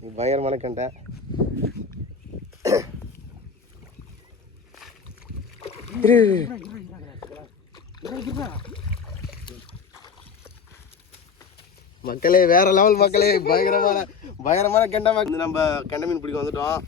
இது பயங்கரமான கண்டை. மக்களே வேற லெவல் மக்களே பயங்கரமான பயங்கரமான கெண்டை வந்து நம்ம கெண்டை மீன் பிடிக்க வந்துட்டோம்.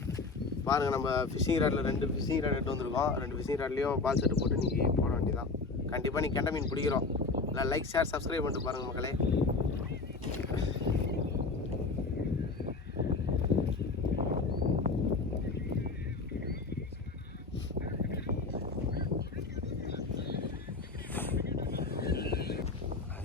பாருங்க நம்ம ஃபிஷிங் ராட்ல ரெண்டு ஃபிஷிங் ராட் எடுத்து வந்திருக்கோம். ரெண்டு ஃபிஷிங் ராட்லேயும் பால் செட்டு போட்டு நீங்கள் போட வேண்டியதான் கண்டிப்பாக நீ கெண்டை மீன் பிடிக்கிறோம். இல்லை லைக் ஷேர் சப்ஸ்கிரைப் பண்ணிட்டு பாருங்க மக்களே.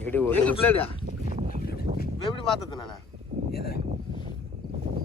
எப்படி ஒரு பிளேடா எப்படி மாத்தது நானே? எதை?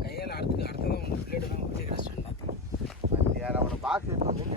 கையால் அடுத்து அடுத்ததான் உங்கள் பிளேடு தான் வச்சு கிடச்சிட்டேன் யார் அவனை பாக்ஸ் எடுத்து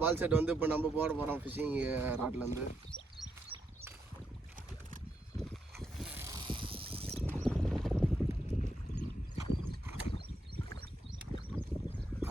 பால் செட் வந்து இப்போ நம்ம போட போகிறோம் ஃபிஷிங் ராட்லேருந்து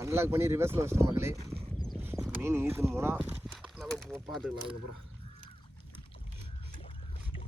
அன்லாக் பண்ணி ரிவர்ஸில் வச்சிட்டோம் மக்களே. மீன் ஈத்துன்னு போனால் நம்ம பார்த்துக்கலாம் அதுக்கப்புறம்.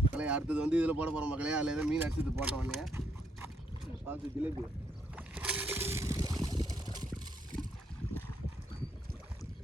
மக்களே அடுத்தது வந்து இதில் போட போகிறோம் மக்களே. அதில் ஏதோ மீன் அடிச்சது போட்ட உடனே. பார்த்து ஜிலேபி.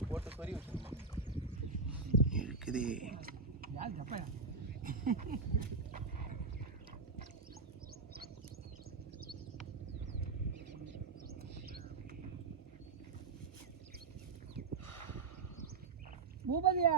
போட்டு சொறி வச்சுருக்கோம். இருக்குது. பூபதியா?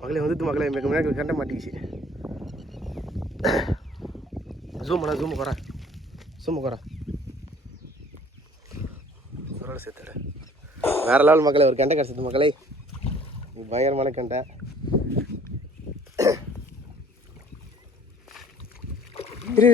மகளே வந்துட்டு மகளே மிக முன்னாடி கண்ட மாட்டிக்கிச்சு. ஜூம் பண்ண ஜூம் குறை ஜூம் குறை குரோட சேர்த்துடு வேற லெவல் மக்களே ஒரு கண்டை கிடச்சது மக்களே பயங்கரமான கண்டை. இரு.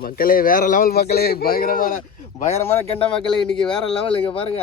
மக்களே வேற லெவல் மக்களே பயங்கரமான பயங்கரமான கெண்ட மக்களே இன்னைக்கு வேற லெவல் இங்க பாருங்க.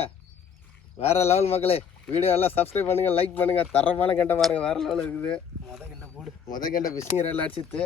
வேற லெவல் மக்களே வீடியோ எல்லாம் சப்ஸ்கிரைப் பண்ணுங்க லைக் பண்ணுங்க தரமான கெண்ட பாருங்க வேற லெவல் இருக்குது. முத கிண்ட போடு முத கெண்ட பிஸ்னிங் எல்லாம் அடிச்சுட்டு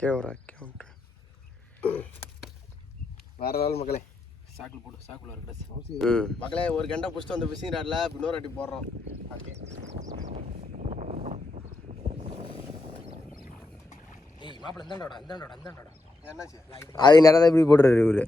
கேவரா கவுண்ட் வேற லெவல் மக்களே சாக்கில் போடு சாக்குள்ள இருக்கடா ம். மக்களே ஒரு கெண்டை பிடிச்சிட்டு வந்து பிஸ்னிங் ராட்ல இன்னொரு அடி போடுறோம். ஓகே மாப்பிள்ள இந்தாண்டோடா இந்தாண்டோட இந்தாண்டோட என்னாச்சு? அது நேரம் இப்படி போடுறாரு இவரு.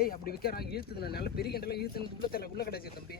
ஏய் அப்படி வைக்கிறா இழுத்துது நான் நல்ல பெரிய கண்டெல்லாம் இழுத்துன்னு உள்ள தர உள்ள கிடைச்சி தம்பி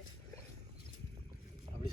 அப்படி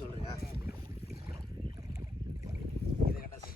கட்டாச்சு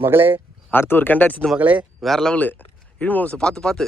மகளே அடுத்து ஒரு கெண்டை அடிச்சது மகளே வேற லெவலு. இழுமோசு பார்த்து பார்த்து.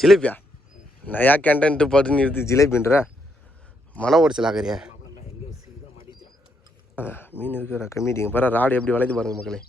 ஜிலேபியா? நயா கண்டன்ட்டு பார்த்து நீ எடுத்து ஜிலேபின்ற மனம் ஓடிச்சல் ஆகிறியா? மீன் இருக்குறா கம்மிட்டிங்க பாரு ராடு எப்படி வளையுது பாருங்க மக்களே.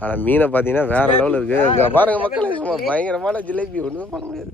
ஆனால் மீனை பார்த்தீங்கன்னா வேற லெவலில் இருக்கு. பாருங்க மக்களே பயங்கரமான ஜிலேபி. ஒன்றுமே பண்ண முடியாது.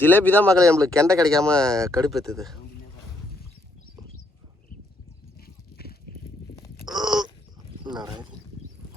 ஜிலேபி தான் மக்களே நம்மளுக்கு கெண்டை கிடைக்காம கடுப்பேத்துது.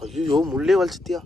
ஐயோ முள்ளே வலிச்சித்தியா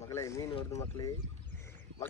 மக்களே மீன் வருது மக்களே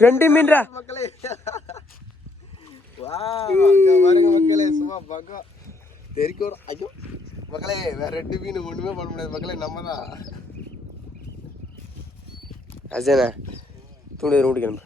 ரெண்டு மீன்ரா? மக்களே வா பாருங்க மக்களே சும்மா பக்கம் தெரிக்க வரும். ஐயோ மக்களே வேற ரெண்டு மீன் ஒண்ணுமே பண்ண முடியாது. மக்களே நம்ம தான் அஜயண்ணே தூண்டு ரூட்டு கிளம்பு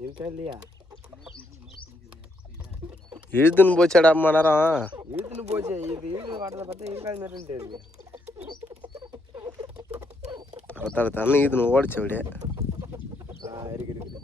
இருக்கா இல்லையா? இழுத்துன்னு போச்சாடா அம்மா நேரம் இழுத்துன்னு போச்சு. இது இழுத்து வாட்டத்தை பார்த்தா இருக்காது மாதிரி இருக்கு அவத்தால தண்ணி இழுத்துன்னு ஓடிச்ச விட ஆ இருக்கு இருக்கு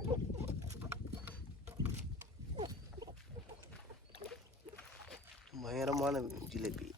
பயங்கரமான ஜிலேபி.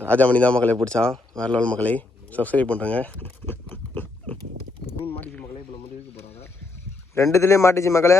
ராஜாமணி தான் மக்களை பிடிச்சான். வேற லெவல் மக்களை. சப்ஸ்கிரைப் பண்ணுறேங்க மீன் மாட்டிச்சு மக்களை இப்போ நம்ம இழுக்க போகிறாங்க ரெண்டுத்துலேயும் மாட்டிச்சு மக்களே.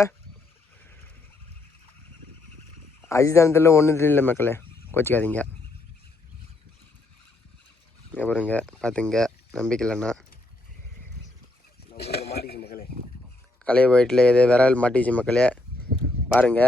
அஜிதானத்தில் ஒன்றுத்துல இல்லை மக்களே. கோச்சிக்காதீங்க. பாருங்க பார்த்துங்க நம்பிக்கை நம்மளுக்கு மாட்டிச்சு மக்களே. கலைய வயிற்றில் எது விரால் மாட்டிச்சு மக்களே. பாருங்க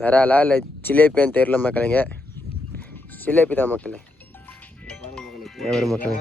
விராலா இல்லை சிலேப்பியான்னு தெரில மக்களுங்க. சிலேப்பி தான் மக்களே பாருங்க மக்களே.